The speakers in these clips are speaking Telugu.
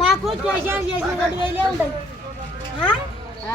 మాకు కేసీఆర్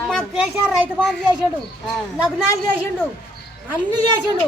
మాకు కేసీఆర్ రైతు బాధ చేసిండు లగ్నాలు చేసిండు అన్ని చేసిండు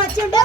వచ్చిండు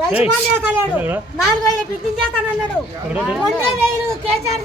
రైతు బాధ చేస్తలేడు నాలుగు వేలు పిక్నిక్ చేస్తానన్నాడు. రెండు వేలు కేసీఆర్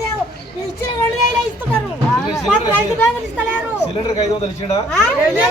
ఇచ్చిన రెండు వేలు ఇస్తున్నారు. సిలిండర్కి ఐదు వందలు ఇచ్చిండా ఆ? రెండే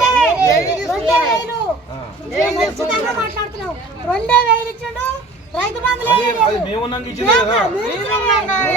వేలు. మేము ఉచితంగా మాట్లాడుతున్నాం రెండే వేలు ఇచ్చిండు. రైతు బంధు అది లేదు. అది మేము ఉన్నాక ఇచ్చింది కదా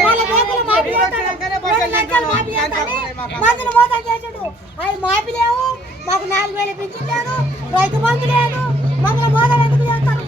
వాళ్ళ చేతులు మాఫీ చేస్తాడు. రెండు లక్షలు మాఫీ చేస్తాడు. మందులు మోసం చేసాడు. అవి మాఫీ లేవు. మాకు నాలుగు వేలు పింఛన్ లేదు. రైతు బంధు లేదు. మందులు మోసం ఎందుకు చేస్తారు?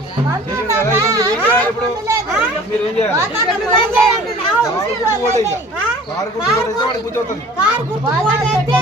మీరు ఏం చేయాలి కారు గుర్తు ఓటేయ్. ఆ? కారు గుర్తు ఓటేస్తే వాడికి బుద్ధి అవుతుంది కారు గుర్తు ఓటేస్తే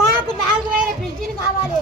మాకు నాలుగు వేల పింఛన్ కావాలి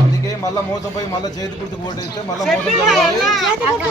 అందుకే మళ్ళా మోసం పోయి మళ్ళా చేతి గుర్తు ఓటేస్తే మళ్ళా మోసం జరగాలి చేతి గుర్తు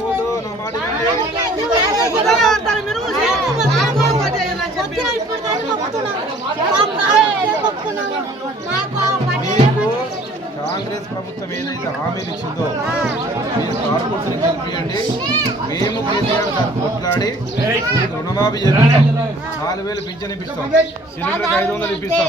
మోసం కాంగ్రెస్ ప్రభుత్వం ఏదైతే హామీలు ఇచ్చిందో మీరు కార్పొరేషన్ గెలిపియండి మేము కేసీఆర్ గారు కొట్లాడి రుణమాఫీ చేపిస్తాం. నాలుగు వేలు పింఛన్ ఇప్పిస్తాం. సిలిండర్కి ఐదు వందలు ఇప్పిస్తాం.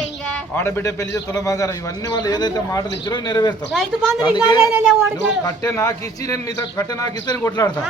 ఆడబిడ్డ పెళ్ళి చేసి తులమాగారం ఇవన్నీ వాళ్ళు ఏదైతే మాటలు ఇచ్చారో నెరవేరుస్తాం. రైతు బంధు అందుకే నీకు ఓడికి నువ్వు కట్టె నాకు ఇచ్చి నేను నీతో కట్టె నాకు ఇస్తే నేను కొట్లాడతా.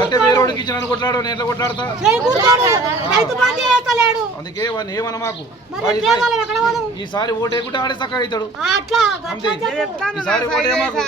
కట్టె వేరే వాడికి ఇచ్చి నన్ను కొట్లాడు నేను ఎట్లా కొట్లాడతా? అందుకే వాడిని ఏమన్నా మాకు? ఈసారి ఓటేకుంటే ఆడే చక్కగా అవుతాడు. అట్లా అంతే. ఈసారి ఓటే మాకు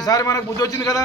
ఈసారి మనకు బుద్ధి వచ్చింది కదా?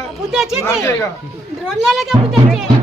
బుద్ధి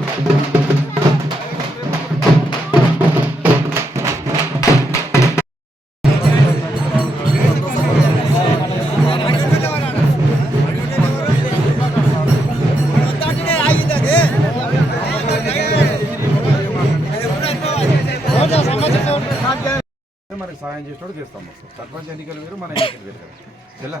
సాయం చేసేటోడు చేస్తాం మొత్తం సర్పంచ్ ఎన్నికలు వేరు మన ఎన్నికలు వేరు కదా. చెల్లా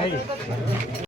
ఏం